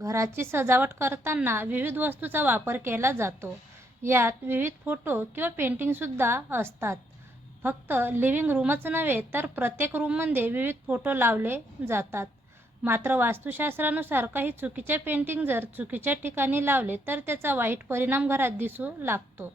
घराची सजावट करताना विविध वस्तूचा वापर केला जातो. यात विविध फोटो किंवा पेंटिंगसुद्धा असतात. फक्त लिव्हिंग रूमच नव्हे तर प्रत्येक रूममध्ये विविध फोटो लावले जातात. मात्र वास्तुशास्त्रानुसार काही चुकीचे पेंटिंग जर चुकीच्या ठिकाणी लावले तर त्याचा वाईट परिणाम घरात दिसू लागतो.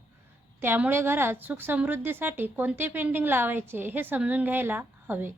त्यामुळे घरात सुख समृद्धीसाठी कोणते पेंटिंग लावायचे हे समजून घ्यायला हवे.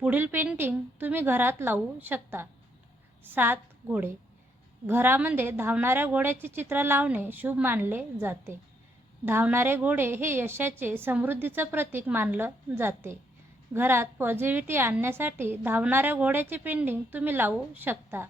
पुढील पेंटिंग तुम्ही घरात लावू शकता. सात घोडे. घरामध्ये धावणाऱ्या घोड्याचे चित्र लावणे शुभ मानले जाते. धावणारे घोडे हे यशाचे समृद्धीचं प्रतीक मानलं जाते. घरात पॉझिटिव्हिटी आणण्यासाठी धावणाऱ्या घोड्याचे पेंडिंग तुम्ही लावू शकता.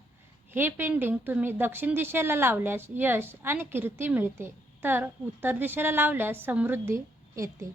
हे पेंडिंग तुम्ही दक्षिण दिशेला लावल्यास यश आणि कीर्ती मिळते. तर उत्तर दिशेला लावल्यास समृद्धी येते.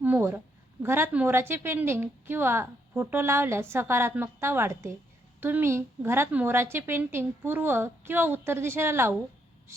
मोर. घरात मोराचे पेंडिंग किंवा फोटो लावल्यास सकारात्मकता वाढते. तुम्ही घरात मोराचे पेंटिंग पूर्व किंवा उत्तर दिशेला लावू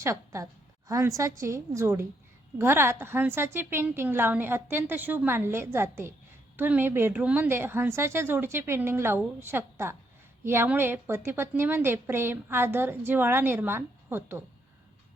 शकतात. हंसाची जोडी. घरात हंसाचे पेंटिंग लावणे अत्यंत शुभ मानले जाते. तुम्ही बेडरूममध्ये हंसाच्या जोडीचे पेंटिंग लावू शकता. यामुळे पती पत्नीमध्ये प्रेम आदर जिव्हाळा निर्माण होतो.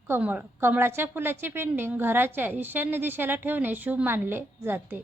कमळ. कमळाच्या फुलाचे पेंटिंग घराच्या ईशान्य दिशेला ठेवणे शुभ मानले जाते.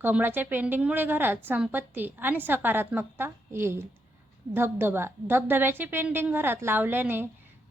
कमळाच्या पेंटिंगमुळे घरात संपत्ती आणि सकारात्मकता येईल. धबधबा. धबधब्याचे पेंटिंग घरात लावल्याने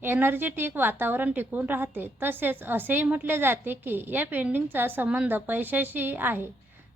एनर्जेटिक वातावरण टिकून राहते. तसेच असेही म्हटले जाते की या पेंटिंगचा संबंध पैशाशी आहे.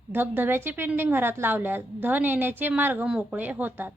धबधब्याचे पेंटिंग घरात लावल्यास धन येण्याचे मार्ग मोकळे होतात.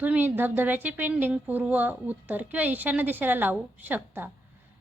तुम्ही धबधब्याचे पेंटिंग पूर्व उत्तर किंवा ईशान्य दिशेला लावू शकता.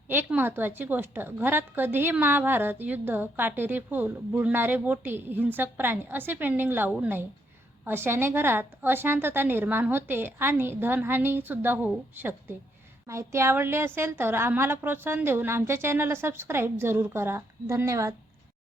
एक महत्त्वाची गोष्ट घरात कधीही महाभारत युद्ध काटेरी फूल बुडणारे बोटी हिंसक प्राणी असे पेंटिंग लावू नये. अशाने घरात अशांतता निर्माण होते आणि धनहानीसुद्धा होऊ शकते. माहिती आवडली असेल तर आम्हाला प्रोत्साहन देऊन आमच्या चॅनलला सबस्क्राईब जरूर करा. धन्यवाद.